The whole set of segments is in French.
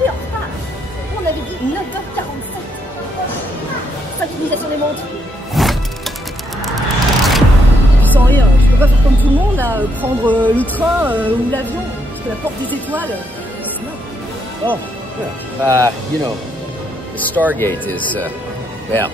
Oui, enfin On avait dit 9h47 Synchronisation des montres Sans rien, je peux pas faire comme tout le monde, là, prendre le train ou l'avion, parce que la porte des étoiles, c'est là. Oh, yeah. uh, you know, the Stargate is, uh, yeah,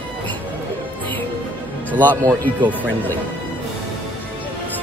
it's a lot more eco-friendly.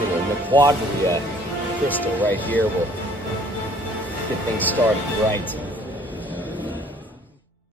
the quadria crystal right here will get things started right.